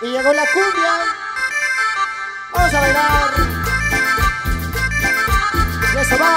Y llegó la cumbia. Vamos a bailar. Y eso va.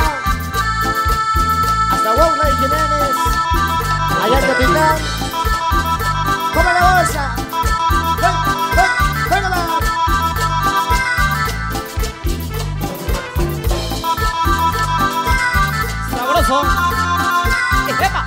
Hasta Waula y Jiménez. Allá en Tepitán. ¡Como la bolsa! ¡Ven, ven, ven nomás! Sabroso. ¡Ejepa!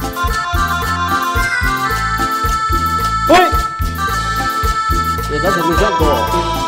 Y estás escuchando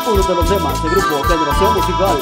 uno de los temas del grupo Generación Musical.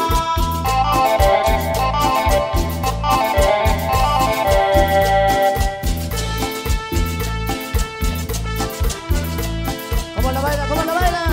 ¿Cómo la baila? ¿Cómo la baila?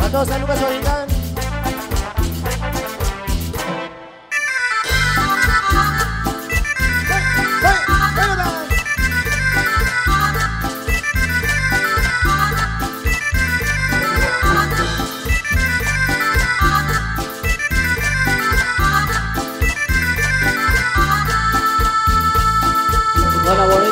A todos San Lucas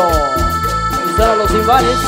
Y suenan los cimbales.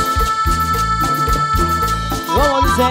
¿Cómo dice?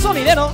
Sonidero.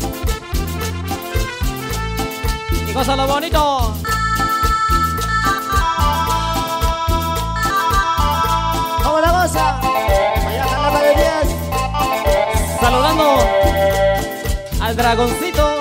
Y cosa lo bonito. Dragoncito.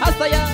Hasta allá.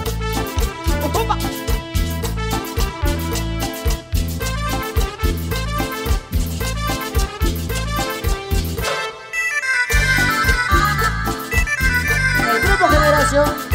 El grupo Generación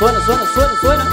Suena, suena, suena, suena.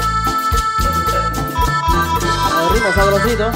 El ritmo sabrosito.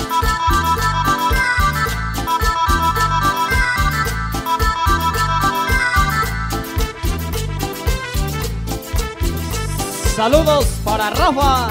Saludos para Rafa.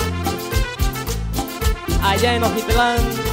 Allá en Ojitlán.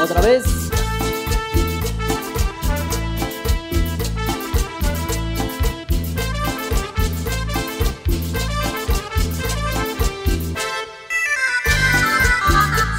Otra vez.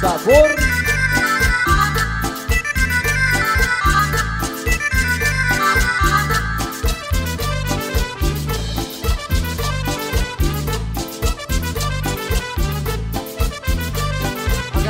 Sabor.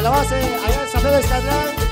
La base, allá en San Pedro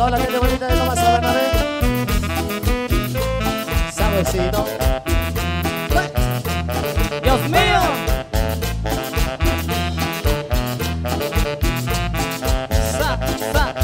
toda la gente bonita de Loma San Bernabé. Saborcito. Dios mío. Sa, sa.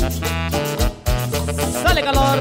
Sale calor.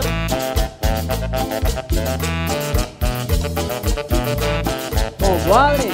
Compadre.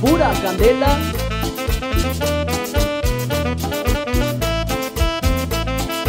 Pura candela.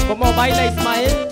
Como baila Ismael.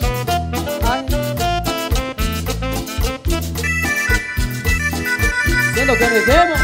Ay. Siendo que dejemos.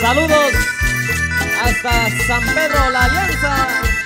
Saludos hasta San Pedro La Alianza.